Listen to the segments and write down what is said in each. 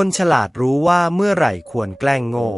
คนฉลาดรู้ว่าเมื่อไหร่ควรแกล้งโง่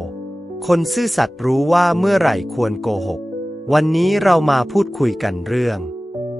คนซื่อสัตย์รู้ว่าเมื่อไหร่ควรโกหก วันนี้เรามาพูดคุยกันเรื่อง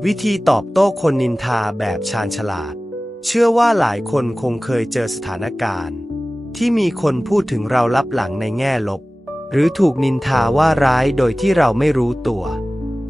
วิธีตอบโต้คนนินทาแบบชาญฉลาด เชื่อว่าหลายคนคงเคยเจอสถานการณ์ ที่มีคนพูดถึงเราลับหลังในแง่ลบ หรือถูกนินทาว่าร้ายโดยที่เราไม่รู้ตัว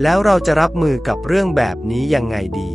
แล้วเราจะรับมือกับเรื่องแบบนี้ยังไงดี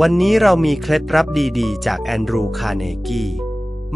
วันนี้เรามีเคล็ดลับดีๆ จากแอนดรูคาร์เนกี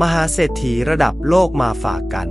มหาเศรษฐีระดับโลกมาฝากกัน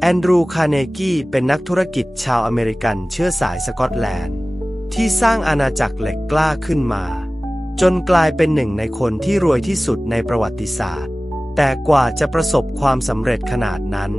แอนดรูคาร์เนกี้เป็นนักธุรกิจชาวอเมริกันเชื้อสายสกอตแลนด์ ที่สร้างอาณาจักรเหล็กกล้าขึ้นมา จนกลายเป็นหนึ่งในคนที่รวยที่สุดในประวัติศาสตร์ แต่กว่าจะประสบความสำเร็จขนาดนั้น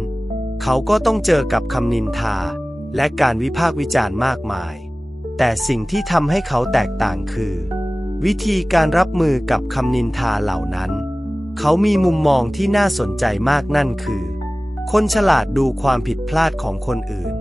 เขาก็ต้องเจอกับคำนินทา และการวิพากษ์วิจารณ์มากมาย แต่สิ่งที่ทำให้เขาแตกต่างคือ วิธีการรับมือกับคำนินทาเหล่านั้น เขามีมุมมองที่น่าสนใจมากนั่นคือ คนฉลาดดูความผิดพลาดของคนอื่น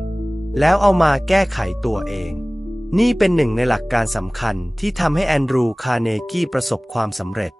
แล้วเอามาแก้ไขตัวเอง นี่เป็นหนึ่งในหลักการสำคัญที่ทำให้แอนดรูคาร์เนกี้ประสบความสำเร็จ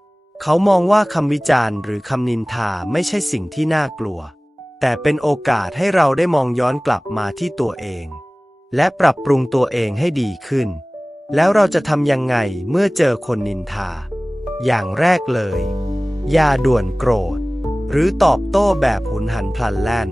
เขามองว่าคำวิจารณ์หรือคำนินทาไม่ใช่สิ่งที่น่ากลัว แต่เป็นโอกาสให้เราได้มองย้อนกลับมาที่ตัวเอง และปรับปรุงตัวเองให้ดีขึ้น แล้วเราจะทำยังไงเมื่อเจอคนนินทา อย่างแรกเลย อย่าด่วนโกรธ หรือตอบโต้แบบหุนหันพลันแล่น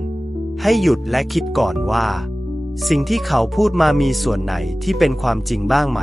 ให้หยุดและคิดก่อนว่า สิ่งที่เขาพูดมามีส่วนไหนที่เป็นความจริงบ้างไหม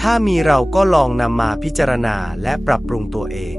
ถ้ามีเราก็ลองนำมาพิจารณาและปรับปรุงตัวเอง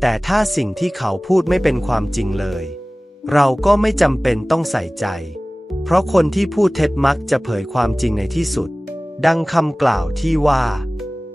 แต่ถ้าสิ่งที่เขาพูดไม่เป็นความจริงเลย เราก็ไม่จำเป็นต้องใส่ใจ เพราะคนที่พูดเท็จมักจะเผยความจริงในที่สุด ดังคำกล่าวที่ว่า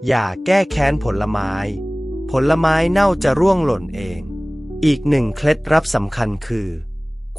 อย่าแก้แค้นผลไม้ ผลไม้เน่าจะร่วงหล่นเอง อีกหนึ่งเคล็ดลับสำคัญคือ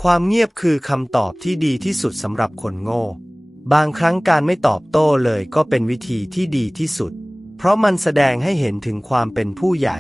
ความเงียบคือคำตอบที่ดีที่สุดสำหรับคนโง่ บางครั้งการไม่ตอบโต้เลยก็เป็นวิธีที่ดีที่สุด เพราะมันแสดงให้เห็นถึงความเป็นผู้ใหญ่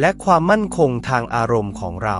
และความมั่นคงทางอารมณ์ของเรา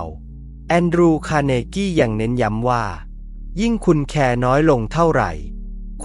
แอนดรูคาร์เนกี้ยังเน้นย้ำว่า ยิ่งคุณแคร์น้อยลงเท่าไหร่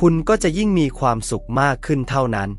คุณก็จะยิ่งมีความสุขมากขึ้นเท่านั้น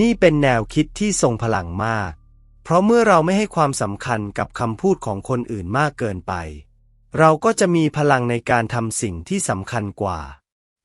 นี่เป็นแนวคิดที่ทรงพลังมาก เพราะเมื่อเราไม่ให้ความสำคัญกับคำพูดของคนอื่นมากเกินไป เราก็จะมีพลังในการทำสิ่งที่สำคัญกว่า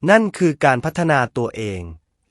นั่นคือการพัฒนาตัวเอง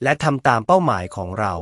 และทำตามเป้าหมายของเรา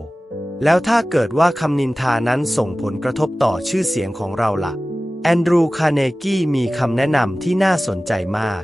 แล้วถ้าเกิดว่าคำนินทานั้นส่งผลกระทบต่อชื่อเสียงของเราละ่ะ แอนดรูคาร์เนกี้มีคำแนะนำที่น่าสนใจมาก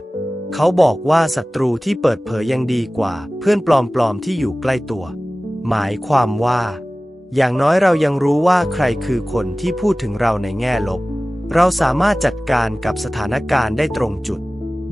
เขาบอกว่าศัตรูที่เปิดเผยยังดีกว่า เพื่อนปลอมๆที่อยู่ใกล้ตัว หมายความว่า อย่างน้อยเรายังรู้ว่าใครคือคนที่พูดถึงเราในแง่ลบ เราสามารถจัดการกับสถานการณ์ได้ตรงจุด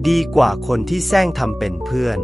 ดีกว่าคนที่แซงทำเป็นเพื่อน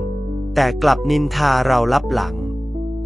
แต่กลับนินทาเราลับหลัง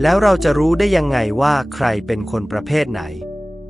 แล้วเราจะรู้ได้ยังไงว่าใครเป็นคนประเภทไหน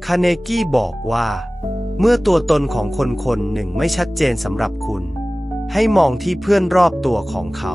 คาเนกี้บอกว่า เมื่อตัวตนของคนคนหนึ่งไม่ชัดเจนสำหรับคุณ ให้มองที่เพื่อนรอบตัวของเขา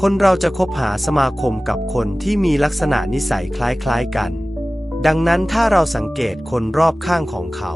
คนเราจะคบหาสมาคมกับคนที่มีลักษณะนิสัยคล้ายๆกัน ดังนั้นถ้าเราสังเกตคนรอบข้างของเขา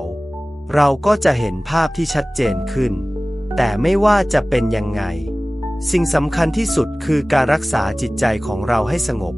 เราก็จะเห็นภาพที่ชัดเจนขึ้น แต่ไม่ว่าจะเป็นยังไง สิ่งสำคัญที่สุดคือการรักษาจิตใจของเราให้สงบ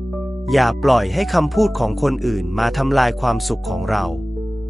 อย่าปล่อยให้คำพูดของคนอื่นมาทำลายความสุขของเรา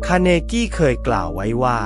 คาเนกี้เคยกล่าวไว้ว่า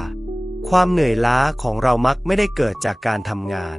ความเหนื่อยล้าของเรามักไม่ได้เกิดจากการทำงาน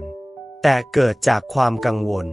แต่เกิดจากความกังวล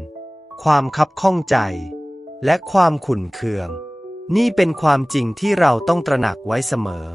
ความคับข้องใจ และความขุ่นเคือง นี่เป็นความจริงที่เราต้องตระหนักไว้เสมอ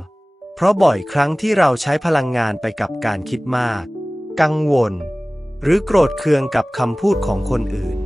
เพราะบ่อยครั้งที่เราใช้พลังงานไปกับการคิดมาก กังวล หรือโกรธเคืองกับคำพูดของคนอื่น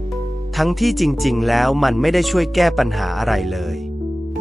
ทั้งที่จริงๆ แล้วมันไม่ได้ช่วยแก้ปัญหาอะไรเลย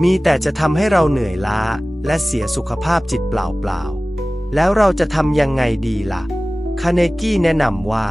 มีแต่จะทำให้เราเหนื่อยล้าและเสียสุขภาพจิตเปล่าๆ แล้วเราจะทำยังไงดีล่ะ คาเนกี้แนะนำว่า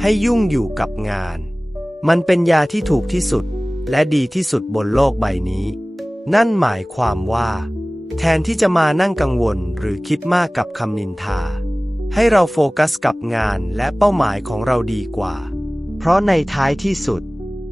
ให้ยุ่งอยู่กับงาน มันเป็นยาที่ถูกที่สุดและดีที่สุดบนโลกใบนี้ นั่นหมายความว่า แทนที่จะมานั่งกังวลหรือคิดมากกับคำนินทา ให้เราโฟกัสกับงานและเป้าหมายของเราดีกว่า เพราะในท้ายที่สุด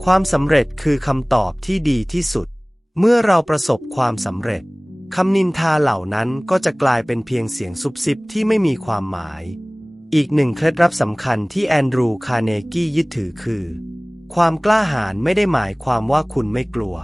ความสำเร็จคือคำตอบที่ดีที่สุด เมื่อเราประสบความสำเร็จคำนินทาเหล่านั้นก็จะกลายเป็นเพียงเสียงซุบซิบที่ไม่มีความหมาย อีกหนึ่งเคล็ดลับสำคัญที่แอนดรู คาร์เนกี้ยึดถือคือ ความกล้าหาญไม่ได้หมายความว่าคุณไม่กลัว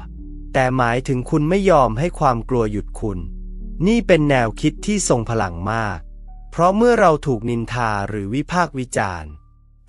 แต่หมายถึงคุณไม่ยอมให้ความกลัวหยุดคุณ นี่เป็นแนวคิดที่ทรงพลังมาก เพราะเมื่อเราถูกนินทาหรือวิพากษ์วิจารณ์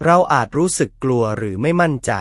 เราอาจรู้สึกกลัวหรือไม่มั่นใจ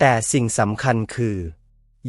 แต่สิ่งสำคัญคือ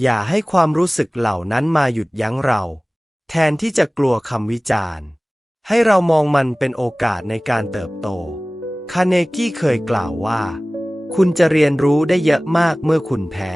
อย่าให้ความรู้สึกเหล่านั้นมาหยุดยั้งเรา แทนที่จะกลัวคำวิจารณ์ ให้เรามองมันเป็นโอกาสในการเติบโต คาเนกี้เคยกล่าวว่า คุณจะเรียนรู้ได้เยอะมากเมื่อคุณแพ้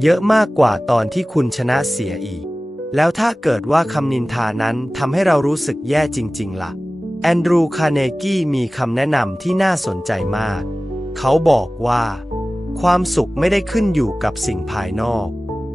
เยอะมากกว่าตอนที่คุณชนะเสียอีก แล้วถ้าเกิดว่าคำนินทานั้นทำให้เรารู้สึกแย่จริง ๆล่ะ แอนดรูคาเนกี้มีคำแนะนำที่น่าสนใจมาก เขาบอกว่า ความสุขไม่ได้ขึ้นอยู่กับสิ่งภายนอก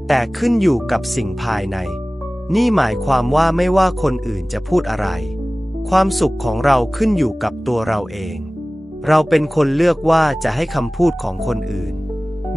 แต่ขึ้นอยู่กับสิ่งภายใน นี่หมายความว่าไม่ว่าคนอื่นจะพูดอะไร ความสุขของเราขึ้นอยู่กับตัวเราเอง เราเป็นคนเลือกว่าจะให้คำพูดของคนอื่น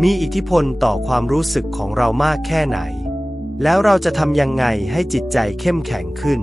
มีอิทธิพลต่อความรู้สึกของเรามากแค่ไหน แล้วเราจะทำยังไงให้จิตใจเข้มแข็งขึ้น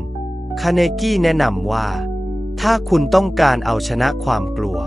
คาเนกี้แนะนำว่า ถ้าคุณต้องการเอาชนะความกลัว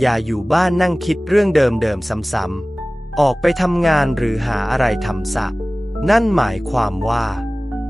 อย่าอยู่บ้านนั่งคิดเรื่องเดิมๆซ้ำๆ ออกไปทำงานหรือหาอะไรทำซะนั่นหมายความว่า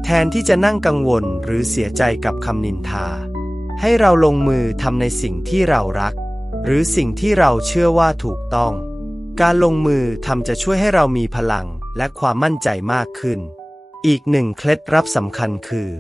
แทนที่จะนั่งกังวลหรือเสียใจกับคำนินทา ให้เราลงมือทำในสิ่งที่เรารัก หรือสิ่งที่เราเชื่อว่าถูกต้อง การลงมือทำจะช่วยให้เรามีพลังและความมั่นใจมากขึ้น อีกหนึ่งเคล็ดลับสำคัญคือ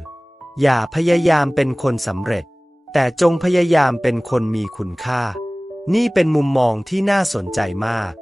อย่าพยายามเป็นคนสำเร็จ แต่จงพยายามเป็นคนมีคุณค่า นี่เป็นมุมมองที่น่าสนใจมาก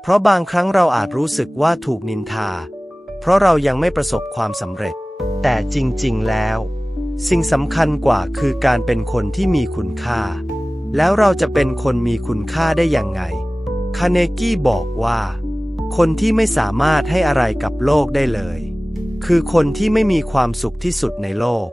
เพราะบางครั้งเราอาจรู้สึกว่าถูกนินทา เพราะเรายังไม่ประสบความสำเร็จ แต่จริงๆแล้ว สิ่งสำคัญกว่าคือการเป็นคนที่มีคุณค่า แล้วเราจะเป็นคนมีคุณค่าได้อยังไง คาเนกี้บอกว่า คนที่ไม่สามารถให้อะไรกับโลกได้เลย คือคนที่ไม่มีความสุขที่สุดในโลก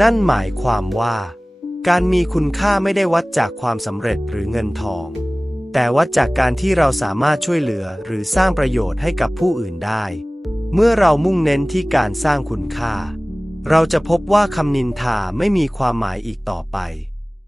นั่นหมายความว่า การมีคุณค่าไม่ได้วัดจากความสำเร็จหรือเงินทอง แต่วัดจากการที่เราสามารถช่วยเหลือหรือสร้างประโยชน์ให้กับผู้อื่นได้ เมื่อเรามุ่งเน้นที่การสร้างคุณค่า เราจะพบว่าคำนินทาไม่มีความหมายอีกต่อไป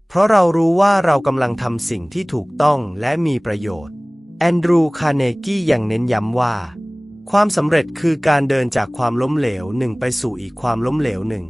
เพราะเรารู้ว่าเรากำลังทำสิ่งที่ถูกต้องและมีประโยชน์ แอนดรูคาเนกี้ยังเน้นย้ำว่า ความสำเร็จคือการเดินจากความล้มเหลวหนึ่งไปสู่อีกความล้มเหลวหนึ่ง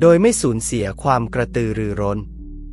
โดยไม่สูญเสียความกระตือรือร้น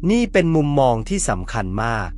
นี่เป็นมุมมองที่สำคัญมาก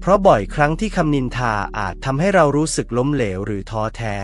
เพราะบ่อยครั้งที่คำนินทาอาจทำให้เรารู้สึกล้มเหลวหรือท้อแท้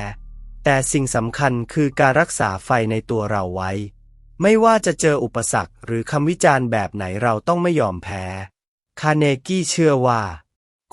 แต่สิ่งสำคัญคือการรักษาไฟในตัวเราไว้ ไม่ว่าจะเจออุปสรรคหรือคำวิจารณ์แบบไหนเราต้องไม่ยอมแพ้ คาเนกี้เชื่อว่า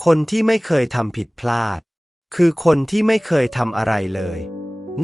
คนที่ไม่เคยทำผิดพลาด คือคนที่ไม่เคยทำอะไรเลย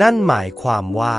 นั่นหมายความว่า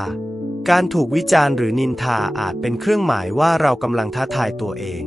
การถูกวิจารณ์หรือนินทาอาจเป็นเครื่องหมายว่าเรากำลังท้าทายตัวเอง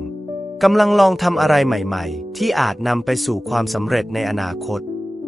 กำลังลองทำอะไรใหม่ ๆ ที่อาจนำไปสู่ความสำเร็จในอนาคต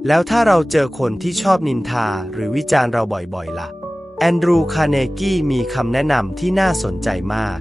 แล้วถ้าเราเจอคนที่ชอบนินทาหรือวิจารณ์เราบ่อยๆล่ะ แอนดรูคาเนกี้มีคำแนะนำที่น่าสนใจมาก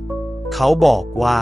เขาบอกว่า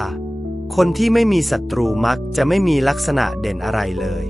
คนที่ไม่มีศัตรูมักจะไม่มีลักษณะเด่นอะไรเลย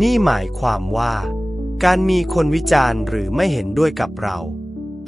นี่หมายความว่า การมีคนวิจารณ์หรือไม่เห็นด้วยกับเรา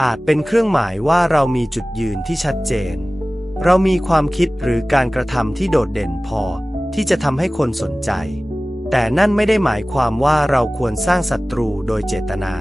อาจเป็นเครื่องหมายว่าเรามีจุดยืนที่ชัดเจน เรามีความคิดหรือการกระทำที่โดดเด่นพอที่จะทำให้คนสนใจ แต่นั่นไม่ได้หมายความว่าเราควรสร้างศัตรูโดยเจตนา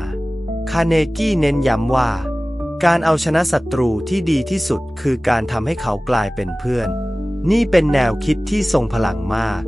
คาเนกี้เน้นย้ำว่า การเอาชนะศัตรูที่ดีที่สุดคือการทำให้เขากลายเป็นเพื่อน นี่เป็นแนวคิดที่ทรงพลังมาก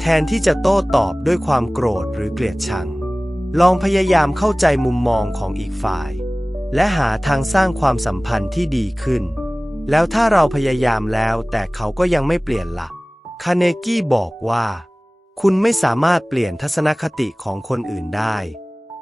แทนที่จะโต้ตอบด้วยความโกรธหรือเกลียดชัง ลองพยายามเข้าใจมุมมองของอีกฝ่าย และหาทางสร้างความสัมพันธ์ที่ดีขึ้น แล้วถ้าเราพยายามแล้วแต่เขาก็ยังไม่เปลี่ยนละ่ะ คาเนกี้บอกว่า คุณไม่สามารถเปลี่ยนทัศนคติของคนอื่นได้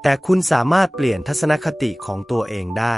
แต่คุณสามารถเปลี่ยนทัศนคติของตัวเองได้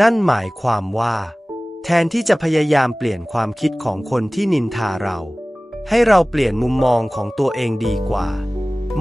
นั่นหมายความว่า แทนที่จะพยายามเปลี่ยนความคิดของคนที่นินทาเรา ให้เราเปลี่ยนมุมมองของตัวเองดีกว่า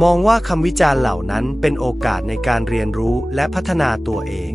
มองว่าคำวิจารณ์เหล่านั้นเป็นโอกาสในการเรียนรู้และพัฒนาตัวเอง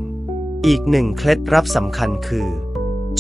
อีกหนึ่งเคล็ดลับสำคัญคือ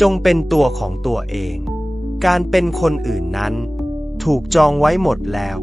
จงเป็นตัวของตัวเอง การเป็นคนอื่นนั้น ถูกจองไว้หมดแล้ว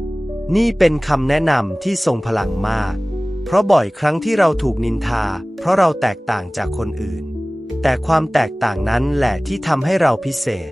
นี่เป็นคำแนะนำที่ทรงพลังมาก เพราะบ่อยครั้งที่เราถูกนินทา เพราะเราแตกต่างจากคนอื่น แต่ความแตกต่างนั้นแหละที่ทำให้เราพิเศษ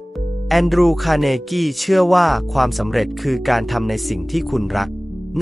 แอนดรูคาเนกี้เชื่อว่าความสำเร็จคือการทำในสิ่งที่คุณรัก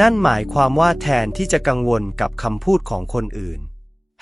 นั่นหมายความว่าแทนที่จะกังวลกับคำพูดของคนอื่น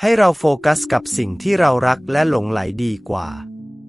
ให้เราโฟกัสกับสิ่งที่เรารักและหลงไหลดีกว่า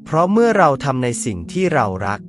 เพราะเมื่อเราทำในสิ่งที่เรารัก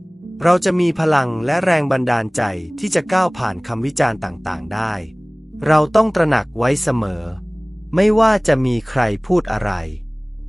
เราจะมีพลังและแรงบันดาลใจที่จะก้าวผ่านคำวิจารณ์ต่างๆ ได้ เราต้องตระหนักไว้เสมอ ไม่ว่าจะมีใครพูดอะไร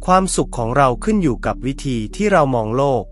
ความสุขของเราขึ้นอยู่กับวิธีที่เรามองโลก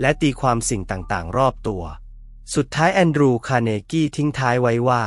และตีความสิ่งต่างๆ รอบตัว สุดท้ายแอนดรูว์คาร์เนกี้ทิ้งท้ายไว้ว่า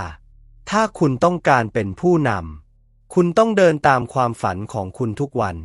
ถ้าคุณต้องการเป็นผู้นำ คุณต้องเดินตามความฝันของคุณทุกวัน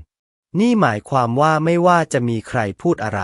นี่หมายความว่าไม่ว่าจะมีใครพูดอะไร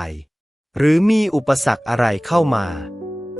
หรือมีอุปสรรคอะไรเข้ามา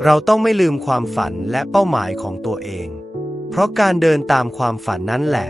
เราต้องไม่ลืมความฝันและเป้าหมายของตัวเอง เพราะการเดินตามความฝันนั้นแหละ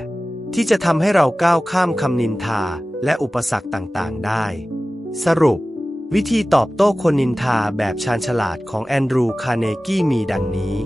ที่จะทำให้เราก้าวข้ามคำนินทาและอุปสรรคต่างๆ ได้ สรุป วิธีตอบโต้คนนินทาแบบชาญฉลาดของแอนดรูว์คาร์เนกี้มีดังนี้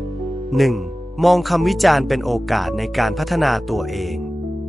1. มองคำวิจารณ์เป็นโอกาสในการพัฒนาตัวเอง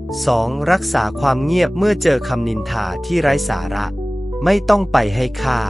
2. รักษาความเงียบเมื่อเจอคำนินทาที่ไร้สาระ ไม่ต้องไปให้ค่า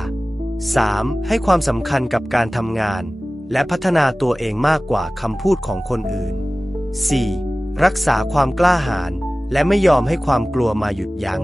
3. ให้ความสำคัญกับการทำงาน และพัฒนาตัวเองมากกว่าคำพูดของคนอื่น 4. รักษาความกล้าหาญและไม่ยอมให้ความกลัวมาหยุดยัง้ง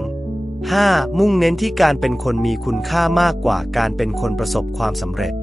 5. มุ่งเน้นที่การเป็นคนมีคุณค่ามากกว่าการเป็นคนประสบความสำเร็จ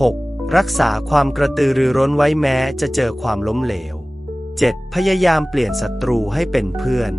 6. รักษาความกระตือรือร้นไว้แม้จะเจอความล้มเหลว 7. พยายามเปลี่ยนศัตรูให้เป็นเพื่อน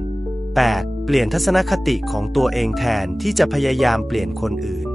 8. เปลี่ยนทัศนคติของตัวเองแทนที่จะพยายามเปลี่ยนคนอื่น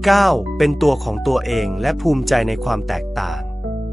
9. เป็นตัวของตัวเองและภูมิใจในความแตกต่าง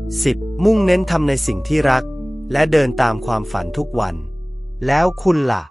10. มุ่งเน้นทำในสิ่งที่รัก และเดินตามความฝันทุกวัน แล้วคุณล่ะ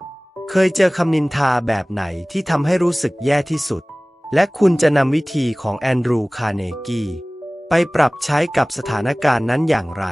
เคยเจอคำนินทาแบบไหนที่ทำให้รู้สึกแย่ที่สุด และคุณจะนำวิธีของแอนดรูว์คาร์เนกีไปปรับใช้กับสถานการณ์นั้นอย่างไร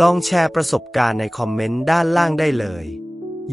ลองแชร์ประสบการณ์ในคอมเมนต์ด้านล่างได้เลย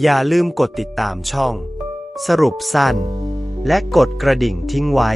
อย่าลืมกดติดตามช่อง สรุปสั้น และกดกระดิ่งทิ้งไว้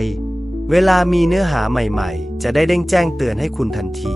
เวลามีเนื้อหาใหม่ๆ จะได้เด้งแจ้งเตือนให้คุณทันที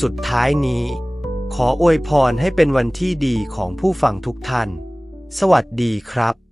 สุดท้ายนี้ ขออวยพรให้เป็นวันที่ดีของผู้ฟังทุกท่าน สวัสดีครับ